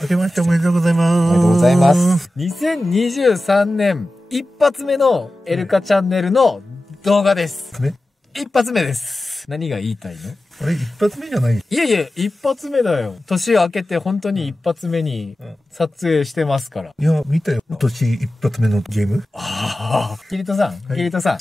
明けましておめでとうございます。おめでとうございます。2023年一発目のエルカチャンネルの動画です。ね一発目です。何が言いたいの？あれ、一発目じゃない？いえいえ、一発目だよ。年明けて本当に一発目にうん撮影してますから。いや、見たよ。今年一発目のゲーム。ああ。キリトさん、はいキリトさん。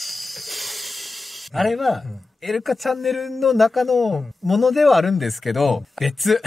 あれは、うん。エルカチャンネルの中のものではあるんですけど、別。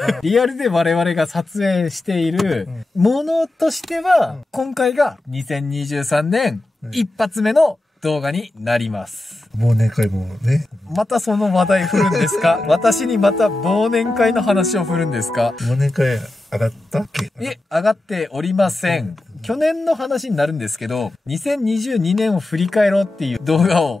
リアルで我々が撮影しているものとしては、今回が2023年うん。一発目の動画になります。忘年会もね、またその話題振るんですか？私にまた忘年会の話を振るんですか？忘年会上がったっけ？いえ、上がっておりません。去年の話になるんですけど、2022年を振り返ろうっていう動画を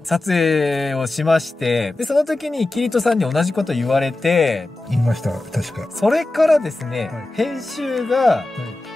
撮影をしまして、で、その時にキリトさんに同じこと言われて、言いました、確か。それからですね、は編集が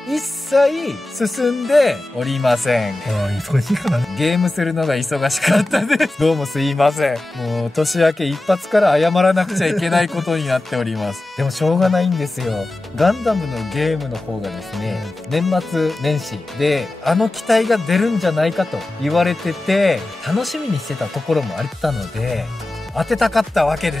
一切進んでおりません。忙しいかな。ゲームするのが忙しかったです。どうもすいません。もう年明け一発から謝らなくちゃいけないことになっております。でもしょうがないんですよ。ガンダムのゲームの方がですね、年末年始であの機体が出るんじゃないかと言われてて、楽しみにしてたところもあったので、当てたかったわけで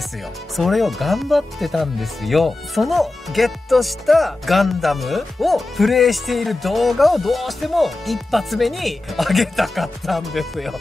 すよ。それを頑張ってたんですよ。そのゲットしたガンダムをプレイしている動画をどうしても一発目に上げたかったんですよ。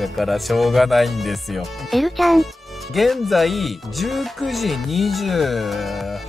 だからしょうがないんですよ。エルちゃん、現在19時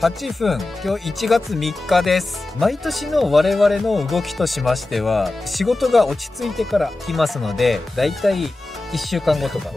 28分。今日1月3日です。毎年の我々の動きとしましては仕事が落ち着いてから来ますのでだいたい1週間後とか。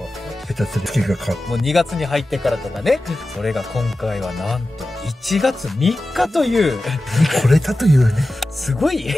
下手する月が変わる。もう2月に入ってからとかね。それが今回はなんと1月3日という。来れたというね。すごい。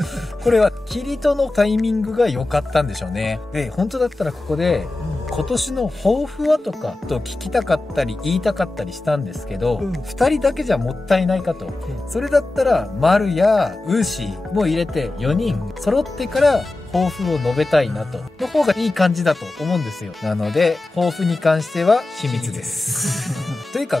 これはキリトのタイミングが良かったんでしょうね。で本当だったらここで今年の抱負はとかと聞きたかったり言いたかったりしたんですけど、うん。2人だけじゃもったいないかと、それだったら丸やウーシーも入れて4人揃ってから抱負を述べたいなと。の方がいい感じだと思うんですよ。なので抱負に関しては秘密です。というか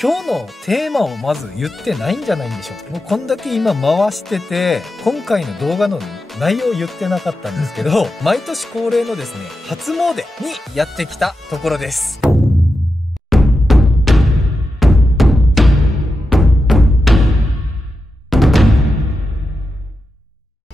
今日のテーマをまず言ってないんじゃないんでしょうもうこんだけ今回してて今回の動画の内容を言ってなかったんですけど 毎年恒例のですね初詣にやってきたところです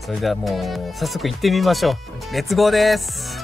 それではもう早速行ってみましょう。レッツゴーです。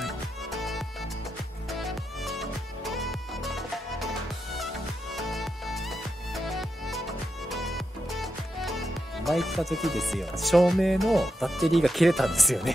前来た時ですよ。照明のバッテリーが切れたんですよね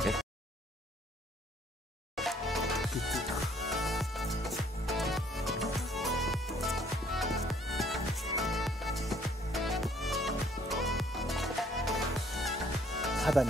肌に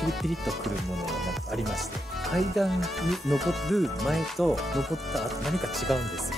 ピリピリっとくるものがありまして階段に登る前と登った後何か違うんですよ。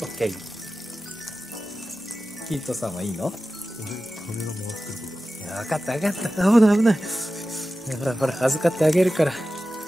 OK キットさんはいいの？俺、カメラ回してるいや分かった分かった。危ない危ない。ほらほら預かってあげるから。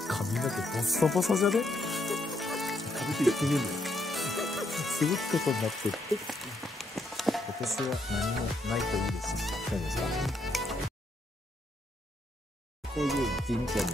髪の毛ボッサボサじゃね？髪で言ってみるんだよ。すごいことになってる今年は何もないといいですね。そうですかこういう神社に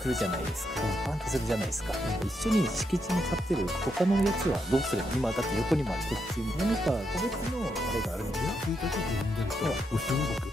来るじゃないですか、パンってするじゃないですか、一緒に敷地に立ってる他のやつはどうすれば今だって横にもあるこっちに何か個別のあれがあるんで聞いた時人間と、おひも僕。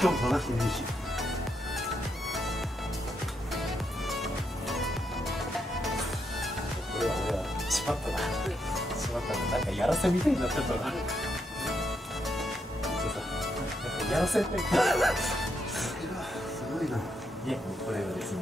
今日話してね。えし。しまったな。しまったな。なんかやらせみたいになっちゃったななんかやらせって。すごいな。いやもうこれはですね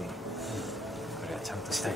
これはちゃんとしたい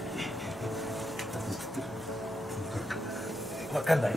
わかんない。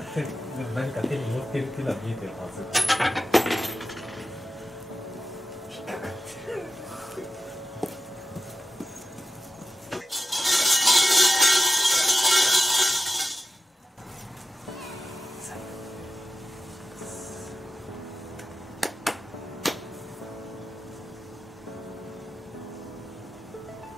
何か手に持ってるっていうのは見えてるはず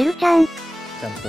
エルちゃん、ちゃんと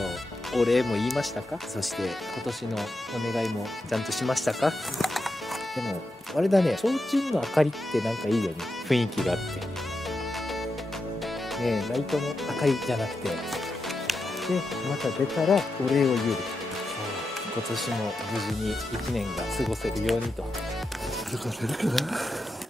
お礼も言いましたか？そして今年のお願いもちゃんとしましたか？でもあれだね提灯の明かりってなんかいいよね。雰囲気があって。ねえライトの明かりじゃなくて。でまた出たらお礼を言う。今年も無事に1年が過ごせるようにと。許可せるかな？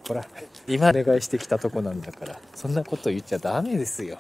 ほら今お願いしてきたとこなんだから。そんなこと言っちゃダメですよ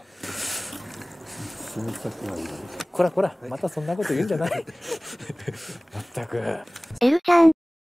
住みたくないんだねこらこらまたそんなこと言うんじゃない。まったく。エルちゃん、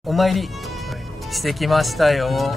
お参りしてきましたよ。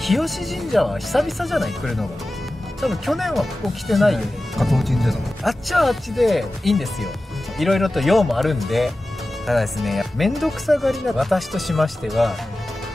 日吉神社は久々じゃない？来るのが。多分去年はここ来てないよね。加藤神社だあっちはあっちでいいんですよ。いろいろと用もあるんで。ただですね面倒くさがりな私としましては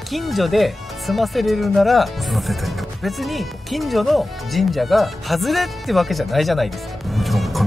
近所で済ませれるなら済ませたいと。別に近所の神社が外れってわけじゃないじゃないですか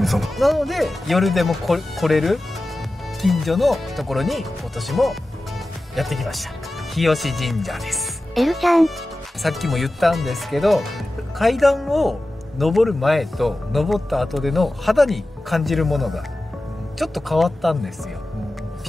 もちろん神様。なので夜でも来来れる近所のところに今年もやってきました。日吉神社です。エルちゃん、さっきも言ったんですけど階段を登る前と登った後での肌に感じるものがちょっと変わったんですよ。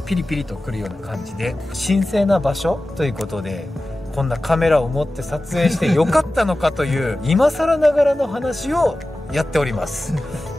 ピリピリとくるような感じで。神聖な場所ということでこんなカメラを持って撮影してよかったのかという今更ながらの話をやっております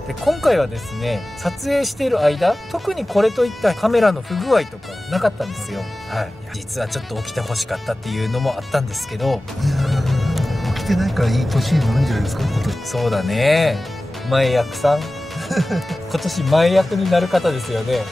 で今回はですね撮影している間特にこれといったカメラの不具合とかなかったんですよ。はい。実はちょっと起きてほしかったっていうのもあったんですけど。起きてないからいい年になるんじゃないですかそうだね。前役さん。今年前役になる方ですよね。もう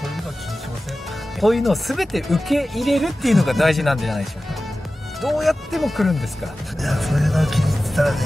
そういうのは気にしません。こういうのを全て受け入れるっていうのが大事なんじゃないでしょうか。どうやっても来るんですから。いやそれが気に入ってたらね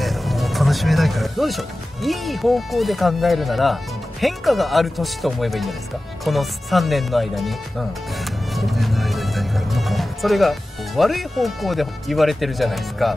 しめないからどうでしょう？いい方向で考えるなら変化がある年と思えばいいんじゃないですか？この3年の間に、うん、3年の間に何かあるのか。それが悪い方向で言われてるじゃないですか。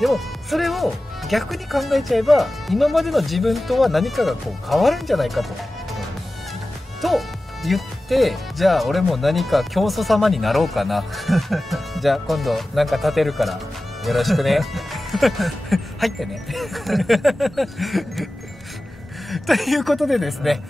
でもそれを逆に考えちゃえば今までの自分とは何かがこう変わるんじゃないかと。と言ってじゃあ俺も何か教祖様になろうかな。じゃあ今度なんか立てるからよろしくね。入ってね。ということでですね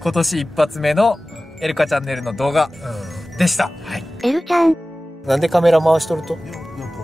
今年一発目のエルカチャンネルの動画でした、はい、エルちゃん、なんでカメラ回しとると？いやなんか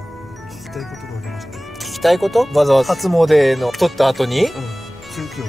聞きたいことがありまして。聞きたいこと？わざわざ。初詣の撮った後に？うん。急遽おしま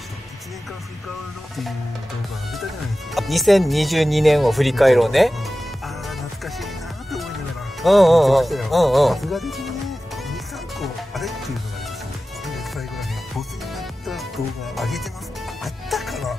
した。1年間振り返ろうっていう動画見たじゃないですか。2022年を振り返ろうね。ああ懐かしいなーって思いながら。うんうんうんうんうん。さすがですね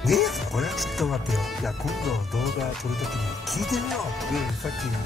ねえこれはちょっと待ってよ。いや今度動画撮るときに聞いてみよう。でさっき言い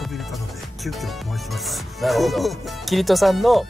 そびれたので急遽回しましたなるほど。キリトさんの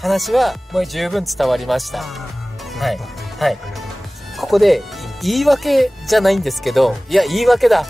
話はもう十分伝わりました。はい。はい。ここで言い訳じゃないんですけどいや言い訳だ。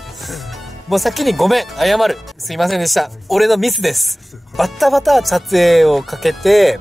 もう先にごめん。謝る。すいませんでした。俺のミスです。バッタバタ撮影をかけて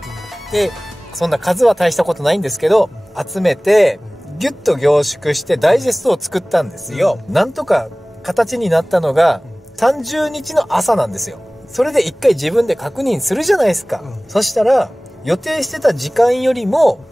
でそんな数は大したことないんですけど集めてギュッと凝縮してダイジェストを作ったんですよ。なんとか形になったのが30日の朝なんですよ。それで一回自分で確認するじゃないですか、うん。そしたら予定してた時間よりも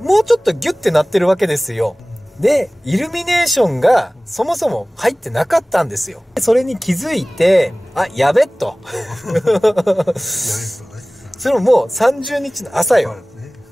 もうちょっとギュッてなってるわけですよ。で、イルミネーションがそもそも入ってなかったんですよ。それに気づいて、あ、やべっと。それももう30日の朝よ。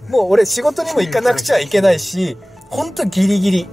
もう俺仕事にも行かなくちゃいけないし、ほんとギリギリ。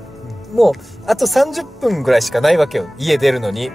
もうあと30分ぐらいしかないわけよ。家出るのに。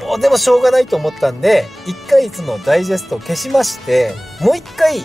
もうでもしょうがないと思ったんで、一回そのダイジェストを消しまして、もう一回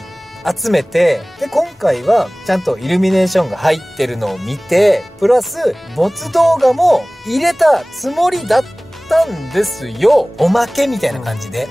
集めて、で、今回はちゃんとイルミネーションが入ってるのを見て、プラス、没動画も入れたつもりだったんですよ。おまけみたいな感じで。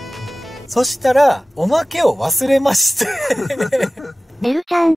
そしたら、おまけを忘れまして。エルちゃん、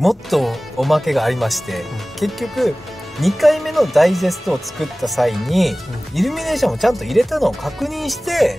もっとおまけがありまして、結局、2回目のダイジェストを作った際に、イルミネーションをちゃんと入れたのを確認して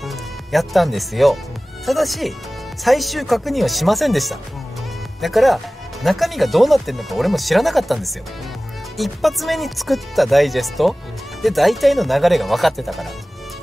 やったんですよ。ただし、最終確認はしませんでした。だから、中身がどうなってるのか俺も知らなかったんですよ。一発目に作ったダイジェストで大体の流れが分かってたから。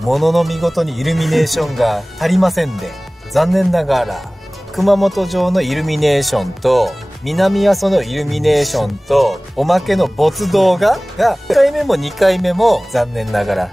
ものの見事にイルミネーションが足りませんで、残念ながら、熊本城のイルミネーションと、南阿蘇のイルミネーションと、おまけの没動画が、1回目も2回目も残念ながら。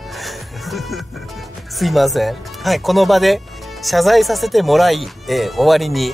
すいません。はい、この場で謝罪させてもらい、えー終わりに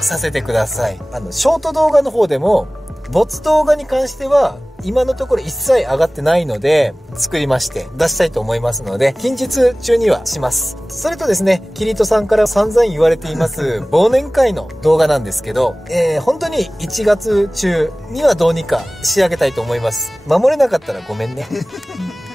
させてください。あの、ショート動画の方でも、没動画に関しては、今のところ一切上がってないので、作りまして出したいと思いますので、近日中にはします。それとですね、キリトさんから散々言われています、忘年会の動画なんですけど、えー、本当に1月中にはどうにか仕上げたいと思います。守れなかったらごめんね。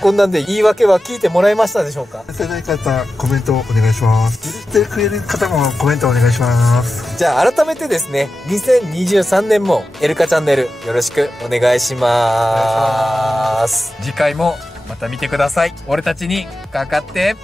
こんなんで言い訳は聞いてもらえましたでしょうか？世代方コメントお願いします。許してくれる方もコメントお願いします。じゃあ改めてですね、2023年もエルカチャンネルよろしくお願いします。次回もまた見てください。俺たちにかかって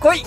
こい